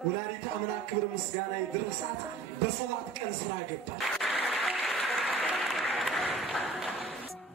ወላዲተ አምላክ ክብር ምስጋና ይድረሳት። በሰባት ቀን ስራ ገባች።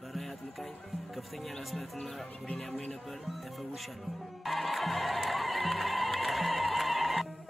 በራእይ አጥምቃኝ ከፍተኛ ራስላትና ሆዴን ያመኝ ነበር። ተፈውሻለሁ።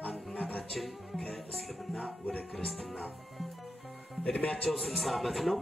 አንድ እናታችን ከእስልምና ወደ ክርስትና እድሜያቸው 60 ዓመት ነው።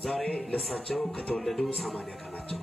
ዛሬ ለሳቸው ከተወለዱ 80 ቀናቸው።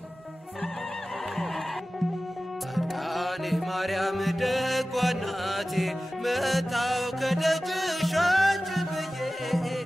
ማርያም ደጓ እናቴ መጣው ከደጅሽ ብዬ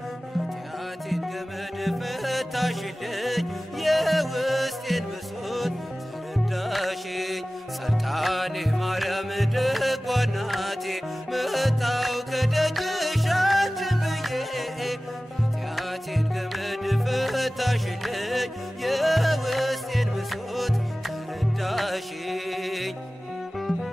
ኃጢአቴን ገመድ ፈታሽልኝ የውስጤን ብሶት ተረዳሽኝ። ጻድቃኔ ማርያም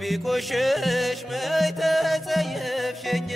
ቢቆሽሽ መች ተጸየፍሽኝ?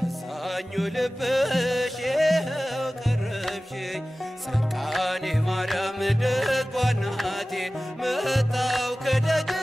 አዛኙ ልብሽ ይኸው ቀረብሽኝ። ጻድቃኔ ማርያም ደጓ መጣው ከደጅሽ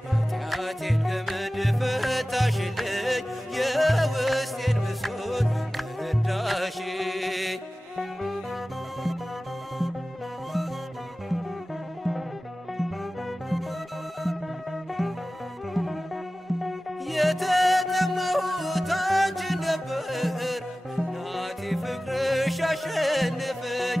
የተጠማሁት አንቺን ነበር። እናቴ ፍቅርሽ አሸነፈኝ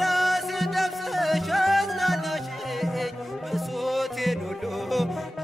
ራሴን ዳብሰሽ አጽናናሽኝ ብሶቴን ሁሉ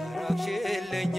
አራቅሽልኝ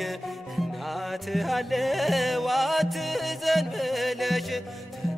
እናት አለው አትዘን ብለሽ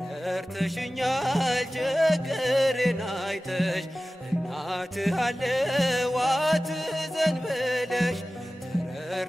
ተረድተሽኛል ችግሬን አይተሽ እናት አለው አትዘን ብለሽ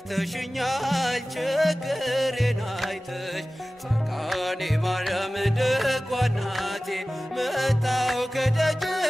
ተረድተሽኛል ችግሬን አይተሽ ጻድቃኔ ማርያም ደጓ እናቴ ከደጅሽ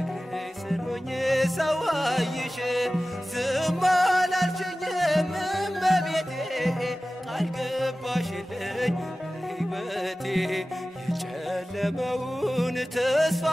እግሬ ስር ሆኜ ሳዋይሽ ዝም አላልሽኝም እመቤቴ ቃል ገባሽልኝ። በሕይወቴ የጨለመውን ተስፋ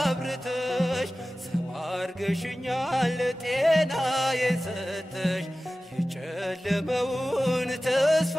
አብርተሽ ሰው አርገሽኛል ጤናዬን ሰተሽ የጨለመውን ተስፋ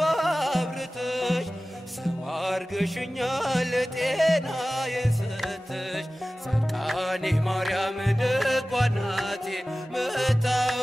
ሰው አርገሽኛል ጤናዬን ሰተሽ ጻድቃኔ ማርያም ደጓ እናቴ መጣው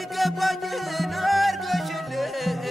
የሚገባኝን አርገሽልኝ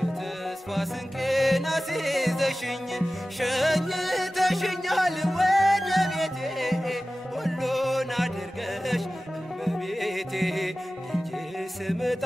የተስፋ ስንቄን አስይዘሽኝ ሸኝተሽኛል ወደ ቤቴ። ሁሉን አድርገሽ እመቤቴ ደጅ ስመጣ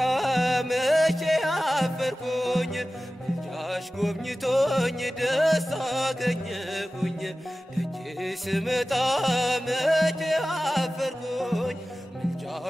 መቼ አፈርኩኝ? ምልጃሽ ጎብኝቶኝ ደስታ አገኘሁኝ። ደጅ ስመጣ መቼ አፈርኩኝ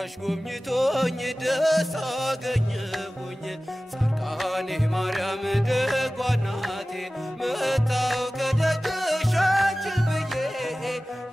ምልጃሽ ጎብኝቶኝ ደስታ አገኘሁኝ። ጻድቃኔ ማርያም ደጓ እናቴ መጣው ከደጅሽ አንቺን ብዬ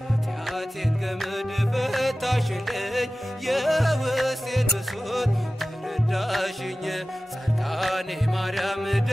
ኃጢአቴን ገመድ ፈታሽልኝ። የውስጤን ብሶት ተረዳሽኝ። ጻድቃኔ ማርያም ደ